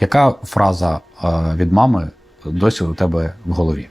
Яка фраза е, від мами досі у тебе в голові?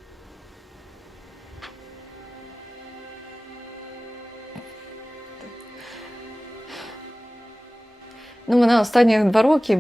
Ну, мене останні два роки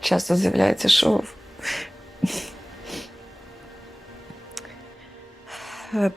часто з'являється, що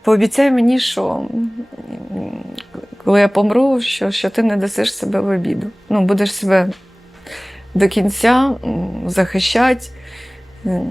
пообіцяй мені, що коли я помру, що, що ти не дасиш себе в обіду. Ну, будеш себе до кінця захищати,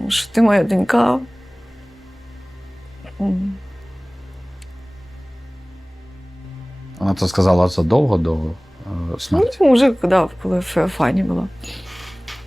що ти моя донька. Вона це сказала задовго до е, смерті. Ну, вже да, коли в Феофані була.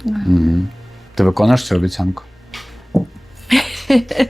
Угу. Ти виконуєш цю обіцянку?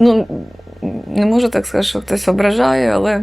Ну, не можу так сказати, що хтось ображає, але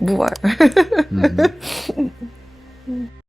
буває. Угу.